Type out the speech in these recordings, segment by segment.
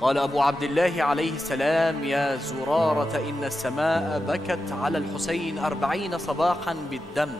قال أبو عبد الله عليه السلام يا زرارة إن السماء بكت على الحسين أربعين صباحا بالدم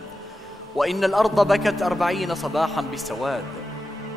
وإن الأرض بكت أربعين صباحا بالسواد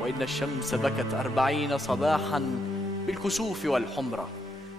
وإن الشمس بكت أربعين صباحا بالكسوف والحمرة.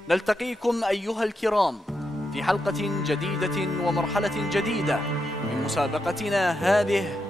نلتقيكم أيها الكرام في حلقة جديدة ومرحلة جديدة من مسابقتنا هذه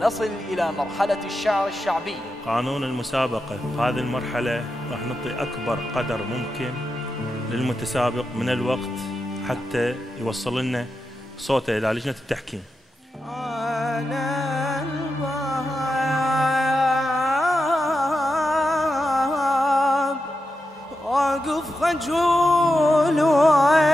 ونصل إلى مرحلة الشعر الشعبي. قانون المسابقة في هذه المرحلة راح نعطي أكبر قدر ممكن للمتسابق من الوقت حتى يوصل لنا صوته إلى لجنة التحكيم. واقف خجول.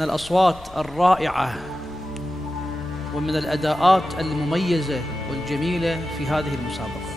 من الأصوات الرائعة ومن الأداءات المميزة والجميلة في هذه المسابقة.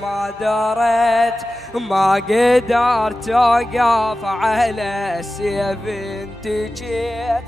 ما دريت ما قدرت اوقف على السيف انت جيت يا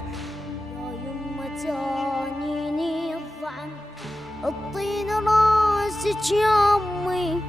يمه تانيني الضعن الطين راسك يا أمي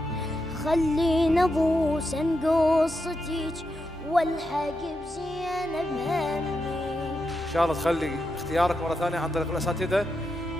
خلينا ابوس قصتك والحق بزينب همي إن شاء الله تخلي اختيارك مرة ثانية عن طريق الأساتذة.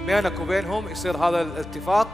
بينك وبينهم يصير هذا الاتفاق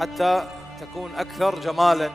حتى تكون أكثر جمالا.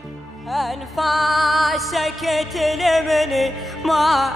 أنفاسك تلمني ما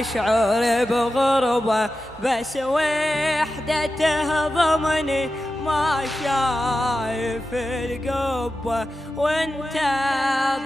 أشعر بغربة بس وحده تهضمني ما شايف القبة وانت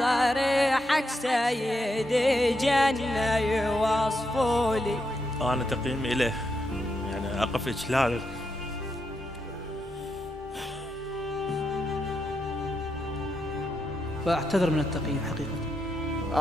ضريحك سيدي جنه يوصفولي أنا تقييمي إليه يعني أقف إجلال. فأعتذر من التقييم حقيقة.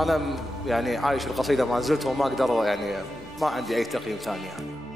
أنا م- يعني عايش القصيدة ما زلت وما أقدر يعني ما عندي أي تقييم ثاني يعني.